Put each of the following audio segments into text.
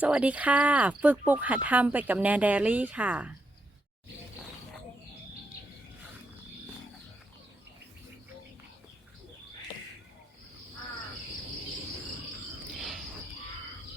สวัสดีค่ะ ฝึกปลูกหัดทำไปกับแนนเดลี่ค่ะ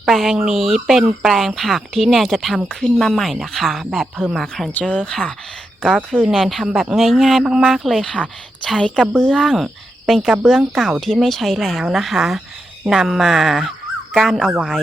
แปลงนี้เป็นแปลงผักที่แนนจะทำขึ้นมาใหม่นะคะ แบบเพอร์มาคันเจอร์ค่ะ ก็คือแนนทำแบบง่ายๆมากๆเลยค่ะ ใช้กระเบื้อง เป็นกระเบื้องเก่าที่ไม่ใช้แล้วนะคะนำมากั้นเอาไว้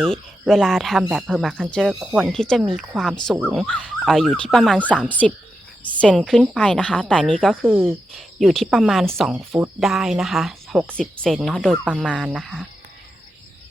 เวลาทำแบบเพอร์มาคันเจอร์ควรที่จะมีความสูงออยู่ที่ประมาณ 30 เซนขึ้นไปนะคะ แต่นี้ก็คืออยู่ที่ประมาณ 2 ฟุตได้นะคะ 60 เซนเนาะโดยประมาณนะคะ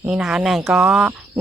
นี่นะคะแนนก็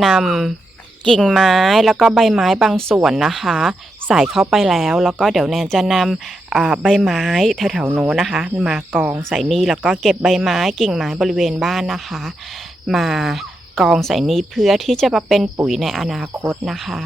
นำกิ่งไม้แล้วก็ใบไม้บางส่วนนะคะ ใส่เข้าไปแล้ว แล้วก็เดี๋ยวแนนจะนำใบไม้แถวๆโน้นนะคะ มากองใส่นี่แล้วก็เก็บใบไม้กิ่งไม้บริเวณบ้านนะคะ มา กองใส่นี้เพื่อที่จะมาเป็นปุ๋ยในอนาคตนะคะ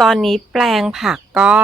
ตอนนี้แปลงผักก็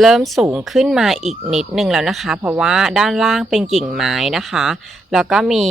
เริ่มสูงขึ้นมาอีกนิดนึงแล้วนะคะ เพราะว่าด้านล่างเป็นกิ่งไม้นะคะ แล้วก็มี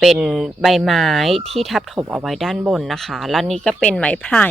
เป็นใบไม้ที่ทับถมเอาไว้ด้านบนนะคะแล้วนี่ก็เป็นไม้ไผ่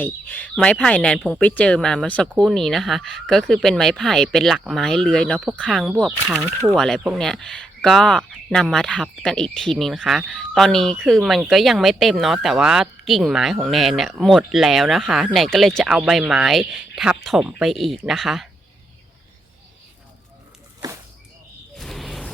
ไม้ไผ่แนนพงไปเจอมาเมื่อสักครู่นี้นะคะ ก็คือเป็นไม้ไผ่เป็นหลักไม้เลื้อยเนาะพวกค้างบวบค้างถั่วอะไรพวกเนี้ยก็นำมาทับกันอีกทีนึงนะคะ ตอนนี้คือมันก็ยังไม่เต็มเนาะ แต่ว่ากิ่งไม้ของแนนเนี่ยหมดแล้วนะคะ แนนก็เลยจะเอาใบไม้ทับถมไปอีกนะคะ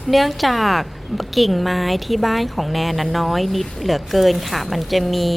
เนื่องจากกิ่งไม้ที่บ้านของแนนนะน้อยนิดเหลือเกินค่ะ มันจะมี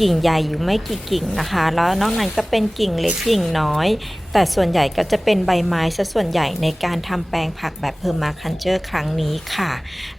กิ่งใหญ่อยู่ไม่กี่กิ่งนะคะ แล้วนอกนั้นก็เป็นกิ่งเล็กกิ่งน้อย แต่ส่วนใหญ่ก็จะเป็นใบไม้ซะส่วนใหญ่ในการทำแปลงผักแบบเพอร์มาคันเจอร์ครั้งนี้ค่ะ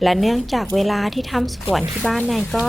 และเนื่องจากเวลาที่ทำสวนที่บ้านแนนก็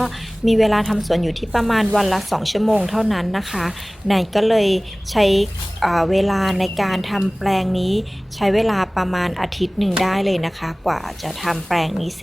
มีเวลาทำสวนอยู่ที่ประมาณวันละ 2 ชั่วโมงเท่านั้นนะคะแนนก็เลยใช้เอ่อเวลาในการทำแปลงนี้ ใช้เวลาประมาณอาทิตย์หนึ่งได้เลยนะคะ กว่าจะทำแปลงนี้เสร็จ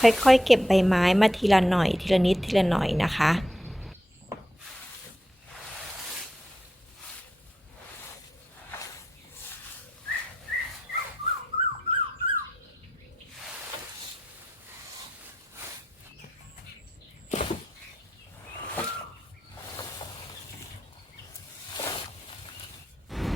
ค่อยๆ เก็บใบไม้มาทีละหน่อย ทีละนิดทีละหน่อยนะคะ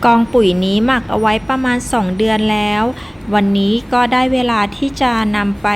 กองปุ๋ยนี้หมักเอาไว้ประมาณ 2 เดือนแล้ว วันนี้ก็ได้เวลาที่จะนำไป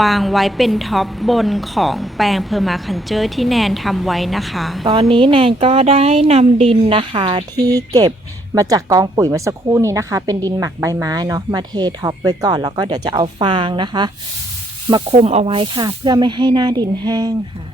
วางไว้เป็นท็อปบนของแปลงเพอร์มาคันเจอร์ที่แนนทำไว้นะคะ ตอนนี้แนนก็ได้นำดินนะคะที่เก็บมาจากกองปุ๋ยเมื่อสักครู่นี้นะคะ เป็นดินหมักใบไม้เนาะมาเทท็อปไว้ก่อนแล้วก็เดี๋ยวจะเอาฟางนะคะ มาคลุมเอาไว้ค่ะ เพื่อไม่ให้หน้าดินแห้งค่ะ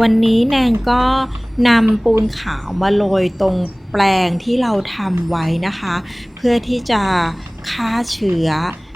วันนี้แนนก็นำปูนขาวมาโรยตรงแปลงที่เราทำไว้นะคะ เพื่อที่จะฆ่าเชื้อ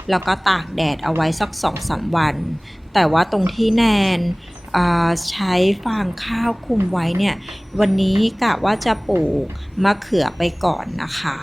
แล้วก็ตากแดดเอาไว้สักสองสามวัน แต่ว่าตรงที่แนนใช้ฟางข้าวคุมไว้เนี่ย วันนี้กะว่าจะปลูกมะเขือไปก่อนนะคะ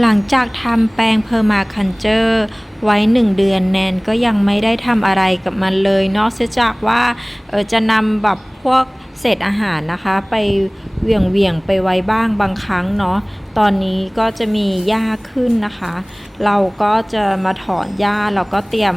หลังจากทำแปลงเพอร์มาคันเจอร์ไว้หนึ่งเดือนแนนก็ยังไม่ได้ทำอะไรกับมันเลย นอกเสียจากว่าเออจะนำแบบพวกเศษอาหารนะคะ ไปเหวี่ยงเวียงๆไปไว้บ้างบางครั้งเนาะตอนนี้ก็จะมีหญ้าขึ้นนะคะ เราก็จะมาถอนหญ้าเราก็เตรียม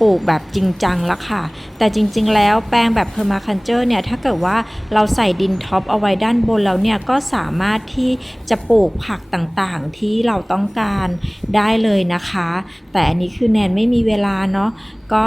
ปลูกแบบจริงจังแล้วค่ะ แต่จริงๆ แล้วแปลงแบบเพอร์มาคันเจอร์เนี่ยถ้าเกิดว่าเราใส่ดินท็อปเอาไว้ด้านบนแล้วเนี่ยก็สามารถที่จะปลูกผักต่างๆ ที่เราต้องการได้เลยนะคะ แต่อันนี้คือแนนไม่มีเวลาเนาะก็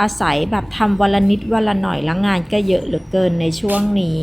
อาศัยแบบทำวันละนิดวันละหน่อยแล้วงานก็เยอะเหลือเกินในช่วงนี้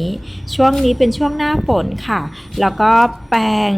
ช่วงนี้เป็นช่วงหน้าฝนค่ะ แล้วก็แปลง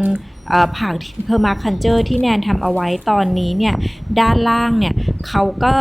ผักเพอร์มาคันเจอร์ที่แนนทำเอาไว้ตอนนี้เนี่ยด้านล่างเนี่ยเขาก็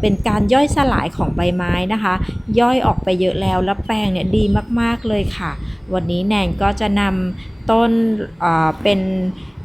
เป็นการย่อยสลายของใบไม้นะคะ ย่อยออกไปเยอะแล้วแล้วแปลงเนี่ยดีมากๆเลยค่ะ วันนี้แนนก็จะนำต้นเเป็น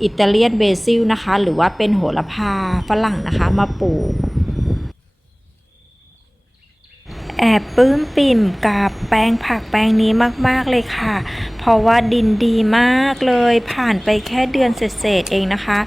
อิตาเลียนเบซิลนะคะ หรือว่าเป็นโหระพาฝรั่งนะคะมาปลูก แอบปลื้มปิ่มกับแปลงผักแปลงนี้มากๆเลยค่ะ เพราะว่าดินดีมากเลยผ่านไปแค่เดือนเศษเองนะคะ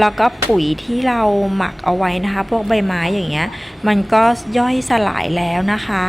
แล้วก็ปุ๋ยที่เราหมักเอาไว้นะคะ พวกใบไม้อย่างเงี้ย มันก็ย่อยสลายแล้วนะคะ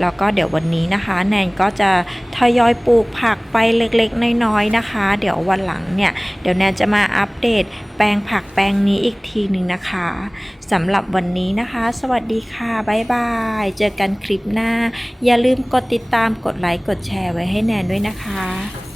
แล้วก็เดี๋ยววันนี้นะคะ แนนก็จะทยอยปลูกผักไปเล็กๆน้อยๆนะคะ เดี๋ยววันหลังเนี่ย เดี๋ยวแนนจะมาอัปเดต แปลงผักแปลงนี้อีกทีหนึ่งนะคะสำหรับวันนี้นะคะ สวัสดีค่ะ บ๊ายบาย เจอกันคลิปหน้า อย่าลืมกดติดตามกดไลค์กดแชร์ไว้ให้แนนด้วยนะคะ